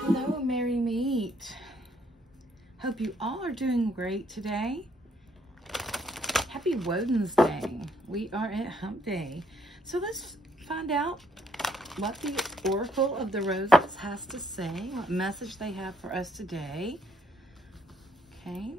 Hello, Merry Meet. Hope you all are doing great today. Happy Woden's Day. We are at Hump Day. So let's find out what the Oracle of the Roses has to say, what message they have for us today. Okay.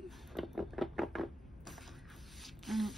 one.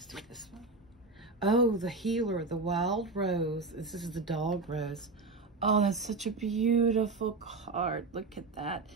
Oh, the healer, the wild rose. This is the dog rose. Oh, that's such a beautiful card. Look at that.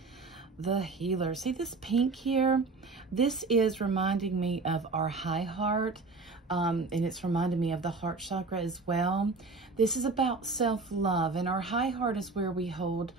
The healer. See this pink here? This is reminding me of our high heart. Um, and it's reminding me of the heart chakra as well. This is about self-love. And our high heart is where we hold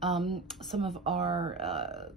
um, some of our uh,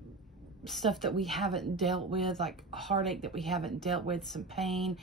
stuff that we haven't dealt with, like heartache that we haven't dealt with, some pain,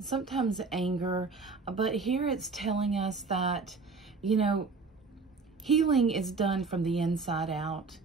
sometimes anger. But here it's telling us that, you know, healing is done from the inside out.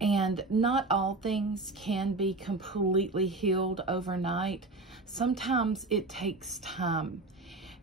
And not all things can be completely healed overnight. Sometimes it takes time.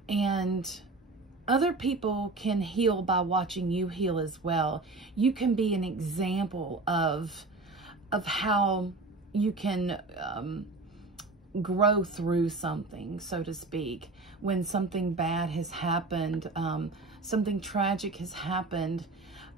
And other people can heal by watching you heal as well. You can be an example of, of how you can um, grow through something, so to speak. When something bad has happened, um, something tragic has happened,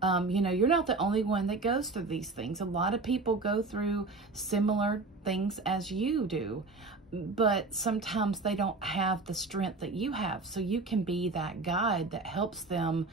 um, you know, you're not the only one that goes through these things. A lot of people go through similar things as you do, but sometimes they don't have the strength that you have. So you can be that guide that helps them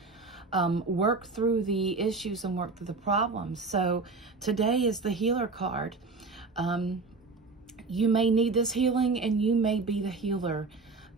um, work through the issues and work through the problems. So today is the healer card. Um, you may need this healing and you may be the healer,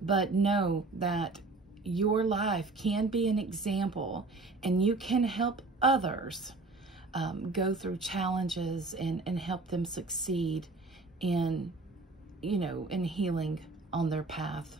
but know that your life can be an example and you can help others um, go through challenges and, and help them succeed in, you know, in healing on their path.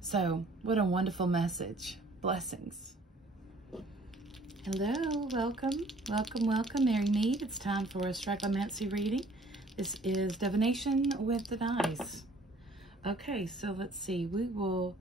So what a wonderful message. Blessings. Hello, welcome, welcome, welcome, Merry Meet. It's time for a Strichomancy reading. This is Divination with the Dice. Okay, so let's see. We will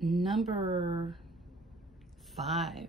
number five.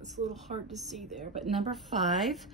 It's a little hard to see there, but number five,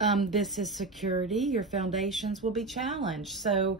um, this is security. Your foundations will be challenged. So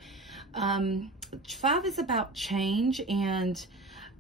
um, five is about change and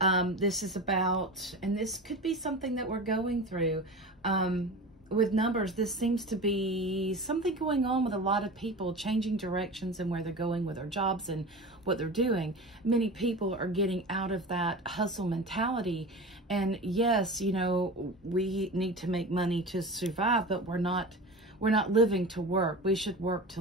um, this is about, and this could be something that we're going through. Um, with numbers, this seems to be something going on with a lot of people changing directions and where they're going with their jobs and what they're doing. Many people are getting out of that hustle mentality. And yes, you know, we need to make money to survive, but we're not we're not living to work. We should work to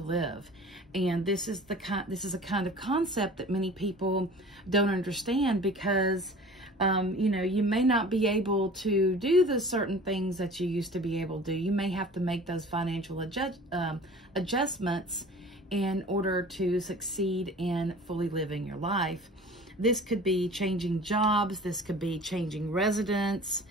live. And this is the kind this is a kind of concept that many people don't understand because um, you know, you may not be able to do the certain things that you used to be able to do. You may have to make those financial adjust, um, adjustments in order to succeed in fully living your life. This could be changing jobs. This could be changing residence.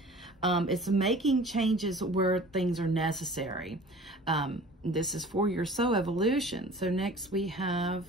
Um, it's making changes where things are necessary. Um, this is for your soul evolution. So next we have...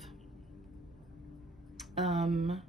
Um,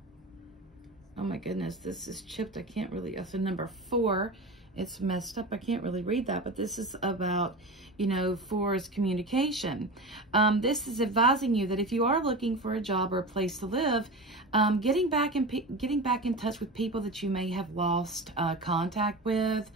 Oh my goodness, this is chipped. I can't really, that's a number four. It's messed up. I can't really read that, but this is about, you know, four is communication. Um, this is advising you that if you are looking for a job or a place to live, um, getting back in getting back in touch with people that you may have lost uh, contact with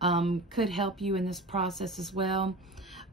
um, could help you in this process as well.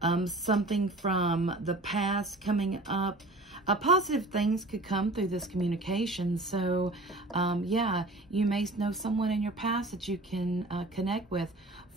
Um, something from the past coming up uh, positive things could come through this communication. So, um, yeah, you may know someone in your past that you can uh, connect with.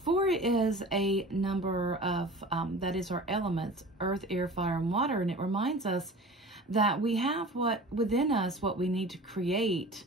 Four is a number of, um, that is our elements, earth, air, fire, and water. And it reminds us that we have what within us, what we need to create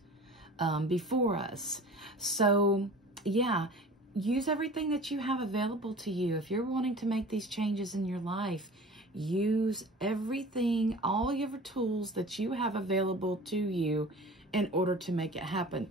um, before us. So, yeah, use everything that you have available to you. If you're wanting to make these changes in your life, Use everything, all your tools that you have available to you in order to make it happen.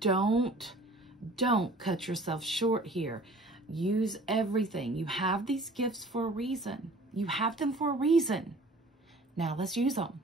Don't, don't cut yourself short here. Use everything. You have these gifts for a reason. You have them for a reason. Now let's use them.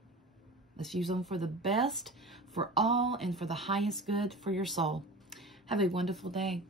Let's use them for the best for all and for the highest good for your soul. Have a wonderful day.